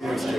Yeah.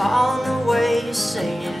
on the way you to it.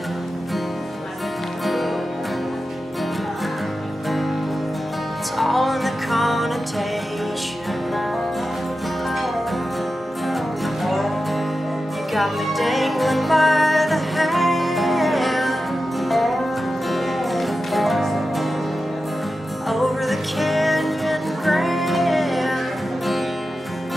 It's all in the connotation You got me dangling by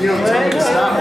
You don't tell me to stop.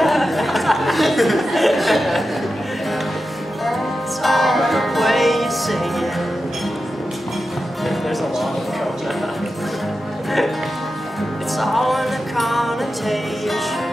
it's all the way you say it. There's a long of It's all in the connotation.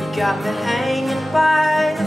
You got me hanging by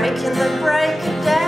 breaking the break of day.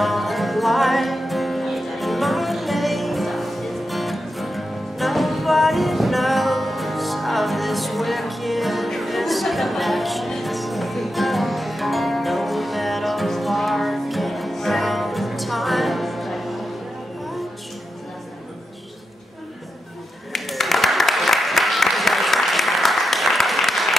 down and.